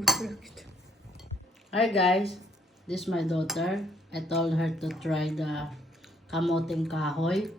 Hi guys, this is my daughter. I told her to try the kamoting kahoy.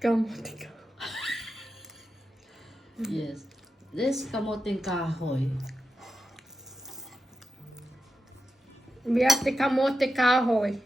Gammalt ikaw. Yes. This kamoting kahoy. Biatti kamote kahoy.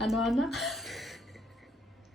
Ano ano?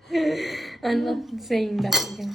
I'm not saying that again.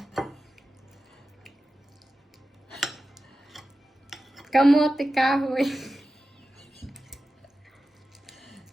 Kamote kahoy.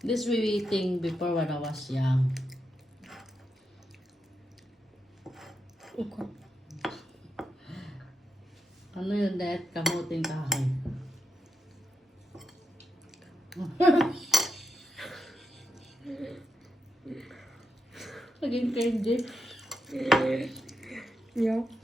This we eating before when I was young. Okay. Ano yun, Dad? Kamuting kahoy. Naging candy. Ja.